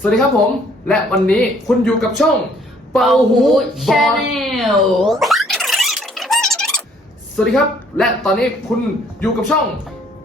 สวัสดีครับผม และวันนี้คุณอยู่กับช่องเป่าหูบชาอลแนลสวัสดีครับ และตอนนี้คุณอยู่กับช่อง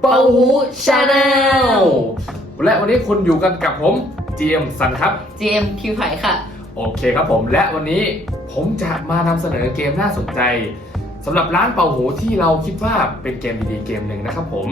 เป่าหูชาแนลและวันนี้คุณอยู่กันกับผมเจียมสันครับเจมส์คิวไผ่ค่ะ โอเคครับผม และวันนี้ผมจะมานำเสนอเกมน่าสนใจสำหรับร้านเป่าหูที่เราคิดว่าเป็นเกมดีๆเกมหนึ่งนะครับผม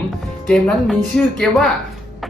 เกมนั้นมีชื่อเกมว่า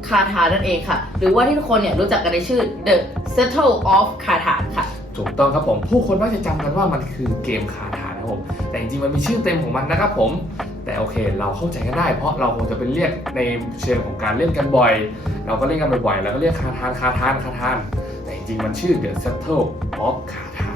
คาถานั่นเองค่ะ หรือว่าที่ทุกคนเนี่ยรู้จักกันในชื่อ The Settle of คาถาค่ะ ถูกต้องครับผมผู้คนมักจะจำกันว่ามันคือเกมคาถานะครับผมแต่จริงๆมันมีชื่อเต็มของมันนะครับผม แต่โอเคเราเข้าใจกันได้ เพราะเราคงจะเป็นเรียกในเชิงของการเล่นกันบ่อย เราก็เล่นกันบ่อยๆแล้วก็เรียกคาทานคาทานคาทาน แต่จริงๆมันชื่อ The Settle of คาทา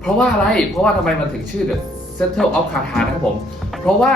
เพราะว่าอะไรเพราะว่าทำไมมันถึงชื่อ The Settle of คาทานนะครับผม เพราะว่า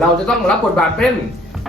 เราจะต้องรับบทบาทเป็น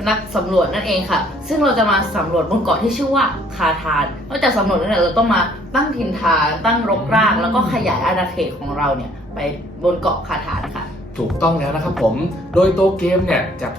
นักสำรวจนั่นเองค่ะ ซึ่งเราจะมาสำรวจบนเกาะที่ชื่อว่าคาทานนอกจากสำรวจแล้วเนี่ยเราต้องมาตั้งถิ่นฐานตั้งรกราก แล้วก็ขยายอาณาเขตของเราเนี่ยไปบนเกาะคาทานค่ะ ถูกต้องแล้วนะครับผม โดยตัวเกมเนี่ยจะ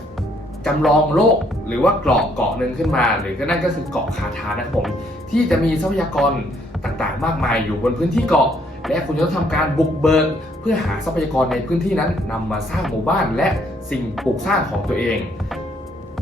จำลองโลกหรือว่าเกาะเกาะหนึ่งขึ้นมา หรือก็นั่นก็คือเกาะคาทานนะครับผม ที่จะมีทรัพยากรต่างๆ มากมายอยู่บนพื้นที่เกาะ และคุณจะต้องทำการบุกเบิกเพื่อหาทรัพยากรในพื้นที่นั้นนำมาสร้างหมู่บ้านและสิ่งปลูกสร้างของตัวเอง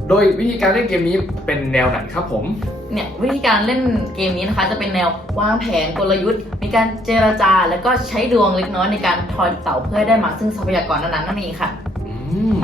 โดยวิธีการเล่นเกมนี้เป็นแนวไหนครับผม เนี่ยวิธีการเล่นเกมนี้นะคะจะเป็นแนววางแผนกลยุทธ์ มีการเจรจา แล้วก็ใช้ดวงเล็กน้อยในการทอยเต่าเพื่อให้ได้มาซึ่งทรัพยากรนั้นๆนั่นเองค่ะ อืม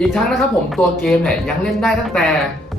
อีกทั้งนะครับผมตัวเกมเนี่ยยังเล่นได้ตั้งแต่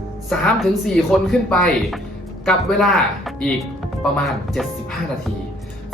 3 ถึง 4 คนขึ้นไป กับเวลาอีกประมาณ 75 นาที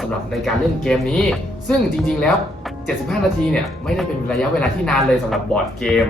สำหรับในการเล่นเกมนี้ ซึ่งจริงๆแล้ว 75 นาทีเนี่ยไม่ได้เป็นระยะเวลาที่นานเลยสำหรับบอร์ดเกม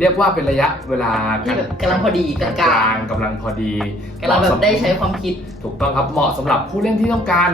เรียกว่าเป็นระยะเวลาที่แบบกำลังพอดีกลางๆกำลังพอดีๆกำลังแบบได้ใช้ความคิด ถูกต้องครับเหมาะสำหรับผู้เล่นที่ต้องการ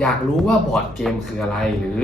อยากรู้ว่าบอร์ดเกมคืออะไร หรือ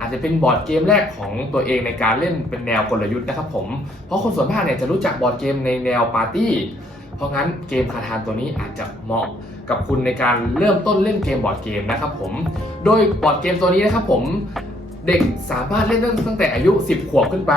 อาจจะเป็นบอร์ดเกมแรกของตัวเองในการเล่นเป็นแนวกลยุทธ์นะครับผมเพราะคนส่วนมากเนี่ยจะรู้จักบอร์ดเกมในแนวปาร์ตี้เพราะงั้นเกมคาทานตัวนี้อาจจะเหมาะกับคุณในการเริ่มต้นเล่นเกมบอร์ดเกมนะครับผม โดยบอร์ดเกมตัวนี้นะครับผมเด็กสามารถเล่นตั้งแต่อายุ 10 ขวบขึ้นไป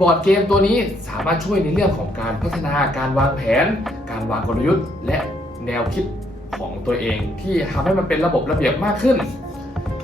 บอร์ดเกมตัวนี้สามารถช่วยในเรื่องของการพัฒนาการวางแผน การวางกลยุทธ์ และแนวคิดของตัวเอง ที่ทำให้มันเป็นระบบระเบียบมากขึ้น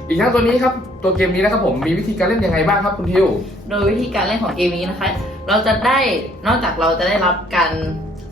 อีกทั้งตัวนี้ครับตัวเกมนี้นะครับผมมีวิธีการเล่นยังไงบ้างครับคุณทิว โดยวิธีการเล่นของเกมนี้นะคะ เราจะได้นอกจากเราจะได้รับการ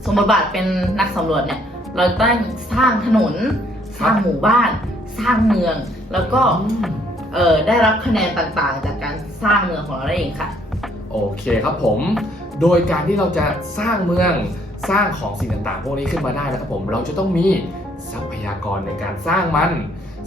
สมบทบาทเป็นนักสำรวจเนี่ยเราต้องสร้างถนน สร้างหมู่บ้าน สร้างเมือง แล้วก็เออได้รับคะแนนต่างๆ จากการสร้างเมืองของเราได้เองค่ะ โอเคครับผม โดยการที่เราจะสร้างเมืองสร้างของสิ่งต่างๆ พวกนี้ขึ้นมาได้นะครับผมเราจะต้องมีทรัพยากรในการสร้างมัน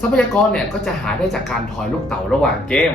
ทรัพยากรเนี่ยก็จะหาได้จากการทอยลูกเต๋าระหว่างเกม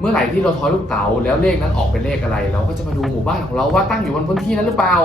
เมื่อไหร่ที่เราทอยลูกเต๋าแล้วเลขนั้นออกเป็นเลขอะไร เราก็จะมาดูหมู่บ้านของเราว่าตั้งอยู่บนพื้นที่นั้นหรือเปล่า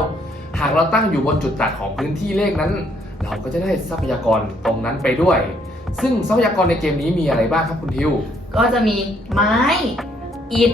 หากเราตั้งอยู่บนจุดตัดของพื้นที่เลขนั้น เราก็จะได้ทรัพยากรตรงนั้นไปด้วย ซึ่งทรัพยากรในเกมนี้มีอะไรบ้างครับคุณทิว ก็จะมีไม้ อิฐ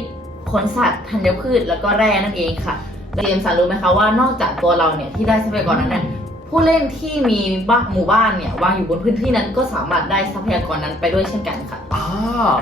ขนสัตว์ธัญพืชแล้วก็แร่นั่นเองค่ะเกมสันรู้ไหมคะว่านอกจากตัวเราเนี่ยที่ได้ทรัพยากรนั้นเนี่ยผู้เล่นที่มีบ้านหมู่บ้านเนี่ยวางอยู่บนพื้นที่นั้นก็สามารถได้ทรัพยากรนั้นไปด้วยเช่นกันค่ะอ่า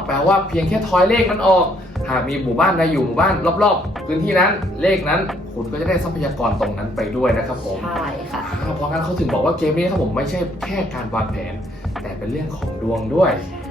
แปลว่าเพียงแค่ทอยเลขนั้นออก หากมีหมู่บ้านใดอยู่หมู่บ้านรอบๆ พื้นที่นั้นเลขนั้น คุณก็จะได้ทรัพยากรตรงนั้นไปด้วยนะครับผมใช่ค่ะอ่าเพราะงั้นเขาถึงบอกว่าเกมนี้ครับผมไม่ใช่แค่การวางแผน แต่เป็นเรื่องของดวงด้วยอ่า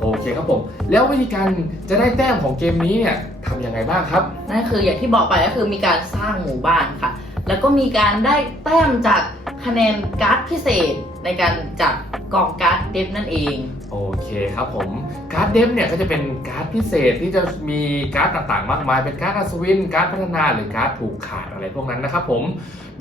โอเคครับผม แล้ววิธีการจะได้แต้มของเกมนี้เนี่ยทำยังไงบ้างครับ นั่นคืออย่างที่บอกไปก็คือมีการสร้างหมู่บ้านค่ะ แล้วก็มีการได้แต้มจากคะแนนการ์ดพิเศษในการจับกองการ์ดเดฟนั่นเอง โอเคครับผมการ์ดเดฟเนี่ยก็จะเป็นการ์ดพิเศษที่จะมีการ์ดต่างๆ มากมาย เป็นการ์ดอัศวินการ์ดพัฒนาหรือการ์ดผูกขาดอะไรพวกนั้นนะครับผม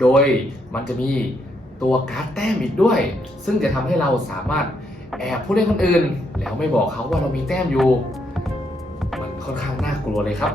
โดยมันจะมีตัวการ์ดแต้มอีกด้วย ซึ่งจะทำให้เราสามารถ แอบผู้เล่นคนอื่น แล้วไม่บอกเขาว่าเรามีแต้มอยู่ มันค่อนข้างน่ากลัวเลยครับ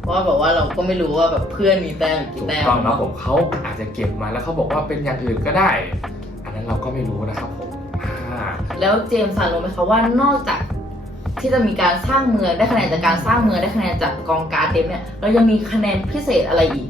เพราะว่าแบบว่าเราก็ไม่รู้ว่าแบบเพื่อนมีแต้มกี่ถูกแต้มต้องครับผมเขาอาจจะเก็บมาแล้วเขาบอกว่าเป็นอย่างอื่นก็ได้ อันนั้นเราก็ไม่รู้นะครับผมอ่าแล้วเจมส์สันรู้ไหมคะว่านอกจากที่จะมีการสร้างเมืองได้คะแนนจากการสร้างเมืองได้คะแนนจากกองการ์ดเดฟเนี่ยเรายังมีคะแนนพิเศษอะไรอีก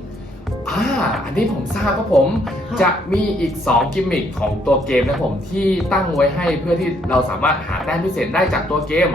อ่าอันนี้ผมทราบครับผมค่ะจะมีอีก 2 กิมมิคของตัวเกมนะครับผมที่ตั้งไว้ให้เพื่อที่เราสามารถหาแต้มพิเศษได้จากตัวเกม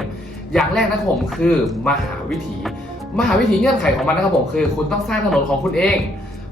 อย่างแรกนะครับผมคือมหาวิถี มหาวิถีเงื่อนไขของมันนะครับผมคือ คุณต้องสร้างถนนของคุณเอง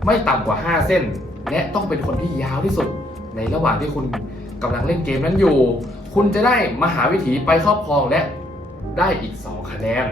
ไม่ต่ำกว่า 5 เส้น และต้องเป็นคนที่ยาวที่สุด ในระหว่างที่คุณกำลังเล่นเกมนั้นอยู่ คุณจะได้มหาวิถีไปครอบครองและได้อีก 2 คะแนน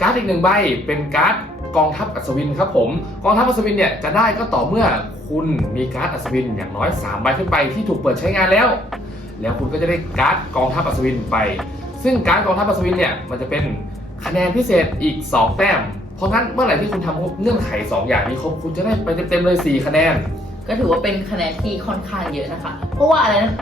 การ์ดอีกหนึ่งใบเป็นการ์ด กองทัพอัศวินครับผมกองทัพอัศวินเนี่ยจะได้ก็ต่อเมื่อคุณมีการ์ดอัศวินอย่างน้อย3ใบขึ้นไปที่ถูกเปิดใช้งานแล้ว แล้วคุณก็จะได้การ์ดกองทัพอัศวินไป ซึ่งการ์ดกองทัพอัศวินเนี่ยมันจะเป็นคะแนนพิเศษอีก 2 แต้ม เพราะงั้นเมื่อไหร่ที่คุณทำครบเงื่อนไข 2 อย่างนี้ครบคุณจะได้ไปเต็มๆเลย 4 คะแนน ก็ถือว่าเป็นคะแนนที่ค่อนข้างเยอะนะคะ เพราะว่าอะไรนะ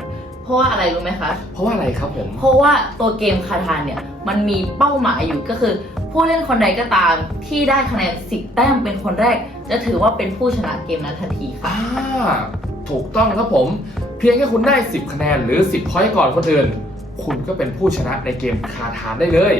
เพราะว่าอะไรรู้ไหมคะ เพราะว่าอะไรครับผม เพราะว่าตัวเกมคาทานเนี่ยมันมีเป้าหมายอยู่ก็คือผู้เล่นคนใดก็ตามที่ได้คะแนนสิบแต้มเป็นคนแรก จะถือว่าเป็นผู้ชนะเกมนั้นทันทีค่ะ อ่าถูกต้องครับผม เพียงแค่คุณได้ 10 คะแนนหรือ 10พอยต์ก่อนคนอื่น คุณก็เป็นผู้ชนะในเกมคาทานได้เลย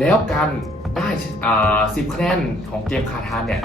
แล้วการได้อ่า10 คะแนนของเกมคาทานเนี่ย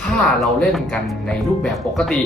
ถ้าเราเล่นกันในรูปแบบปกติ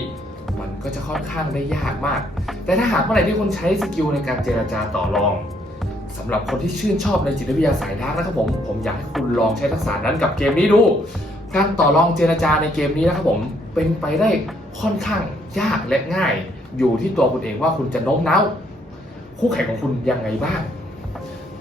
มันก็จะค่อนข้างได้ยากมาก แต่ถ้าหากเมื่อไหร่ที่คุณใช้สกิลในการเจรจาต่อรอง สำหรับคนที่ชื่นชอบในจิตวิทยาสายดาร์กนะครับผมผมอยากให้คุณลองใช้ทักษะนั้นกับเกมนี้ดู การต่อรองเจรจาในเกมนี้นะครับผมเป็นไปได้ค่อนข้างยากและง่าย อยู่ที่ตัวคุณเองว่าคุณจะโน้มน้าวคู่แข่งของคุณยังไงบ้าง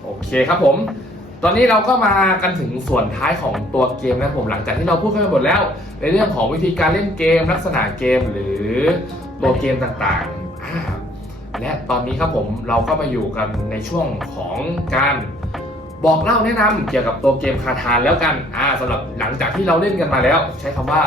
โอเคครับผม ตอนนี้เราก็มากันถึงส่วนท้ายของตัวเกมนะครับผมหลังจากที่เราพูดกันไปหมดแล้ว ในเรื่องของวิธีการเล่นเกมลักษณะเกมหรือตัวเกมต่างๆ และตอนนี้ครับผมเราก็มาอยู่กันในช่วงของการบอกเล่าแนะนำเกี่ยวกับตัวเกมคาทานแล้วกันอ่าสำหรับหลังจากที่เราเล่นกันมาแล้ว ใช้คำว่า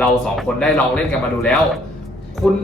เราสองคนได้ลองเล่นกันมาดูแล้ว คุณ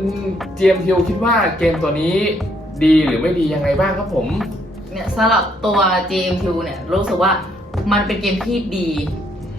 เจียมทิวคิดว่าเกมตัวนี้ดีหรือไม่ดียังไงบ้างครับผมเนี่ยสำหรับตัว GMQ เนี่ยรู้สึกว่ามันเป็นเกมที่ดี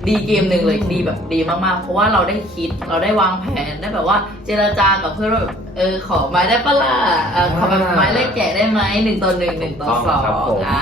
ดีเกมหนึ่งเลยดีแบบดีมากๆ เพราะว่าเราได้คิดเราได้วางแผนได้แบบว่าเจรจากับเพื่อนว่าแบบ เออขอไม้ได้ปะล่ะเออขอแบบไม้เลขแกะได้ไหมหนึ่งต่อหนึ่งหนึ่งต่อสอครับผมงอ่า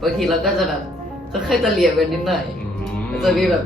บางทีเราก็จะแบบค่อยๆจะเรียนกันนิดหน่อยอืม มันจะมีแบบ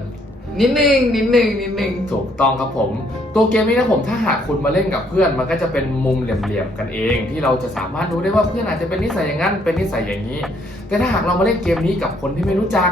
นิดนึงนิดนึงนิดนึง ถูกต้องครับผม ตัวเกมนี้นะผมถ้าหากคุณมาเล่นกับเพื่อน มันก็จะเป็นมุมเหลี่ยมๆกันเอง ที่เราจะสามารถรู้ได้ว่าเพื่อนอาจจะเป็นนิสัยอย่างนั้น เป็นนิสัยอย่างนี้ แต่ถ้าหากเรามาเล่นเกมนี้กับคนที่ไม่รู้จัก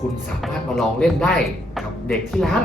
คุณสามารถมาลองเล่นได้กับเด็กที่ร้าน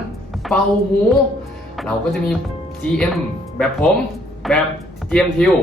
เป่าหู เราก็จะมี GM แบบผมแบบ GM ทิว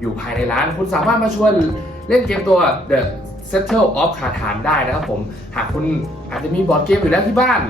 อยู่ภายในร้าน คุณสามารถมาชวนเล่นเกมตัว The Settle of Catan ได้นะครับผม หากคุณอาจจะมีบอร์ดเกมอยู่แล้วที่บ้าน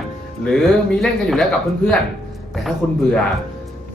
หรือมีเล่นกันอยู่แล้วกับเพื่อนๆ แต่ถ้าคุณเบื่อ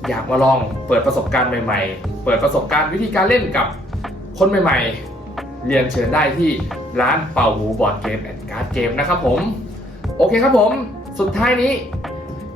อยากมาลองเปิดประสบการณ์ใหม่ๆ เปิดประสบการณ์วิธีการเล่นกับคนใหม่ๆ เรียนเชิญได้ที่ร้านเป่าหูบอร์ดเกมแอนด์การ์ดเกมนะครับผม โอเคครับผม สุดท้ายนี้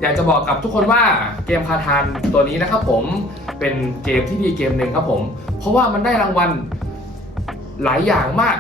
อยากจะบอกกับทุกคนว่าเกมคาทานตัวนี้นะครับผมเป็นเกมที่ดีเกมหนึ่งครับผม เพราะว่ามันได้รางวัลหลายอย่างมาก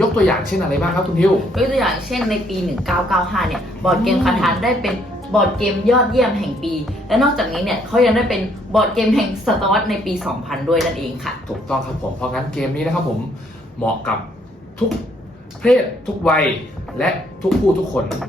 ยกตัวอย่างเช่นอะไรบ้างครับคุณทิวยกตัวอย่างเช่นในปี 1995 เนี่ย บอร์ดเกมคาทานได้เป็นบอร์ดเกมยอดเยี่ยมแห่งปี และนอกจากนี้เนี่ยเขายังได้เป็นบอร์ดเกมแห่งศตวรรษในปี 2000 ด้วยนั่นเองค่ะ ถูกต้องครับผมเพราะงั้นเกมนี้นะครับผมเหมาะกับทุกเพศทุกวัยและทุกผู้ทุกคนอ่า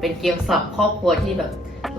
เป็นเกมสำหรับครอบครัวที่แบบ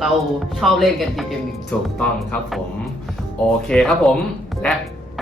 เราชอบเล่นกันเกมหนึ่งถูกต้องครับผม โอเคครับผม และ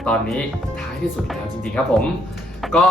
ตอนนี้ท้ายที่สุดแล้วจริงๆครับผม ก็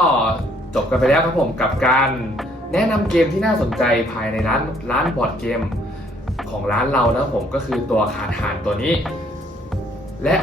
จบกันไปแล้วครับผมกับการแนะนำเกมที่น่าสนใจภายในร้านร้านบอร์ดเกมของร้านเรานะครับผมก็คือตัวคาทานตัวนี้ และ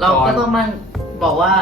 เราก็ต้องมาบอกว่า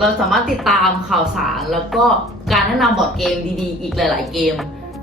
เราสามารถติดตามข่าวสารแล้วก็การแนะนำบอร์ดเกมดีๆ อีกหลาย ๆ เกม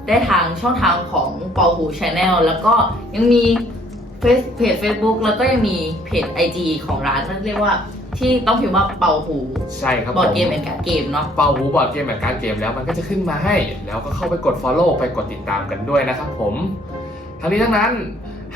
ได้ทางช่องทางของเปาหูชาแนลแล้วก็ยังมีเฟซเพจ Facebook แล้วก็ยังมีเพจ IG ของร้านนั่นเรียกว่าที่ต้องพิมพ์ว่าเปาหูใช่ครับบอร์ดผมเกมเป็นการเกมเนาะเป่าหูบอร์ดเกมแบบการเกมแล้วมันก็จะขึ้นมาให้ แล้วก็เข้าไปกด Follow ไปกดติดตามกันด้วยนะครับผมทั้งนี้ทั้งนั้น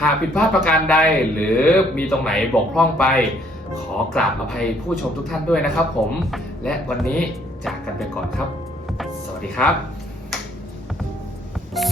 หากผิดพลาดประการใดหรือมีตรงไหนบกพร่องไป ขอกราบอภัยผู้ชมทุกท่านด้วยนะครับผม และวันนี้จากกันไปก่อนครับ สวัสดีครับ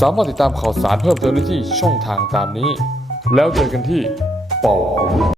สามารถติดตามข่าวสารเพิ่มเติมได้ที่ช่องทางตามนี้ แล้วเจอกันที่เป่า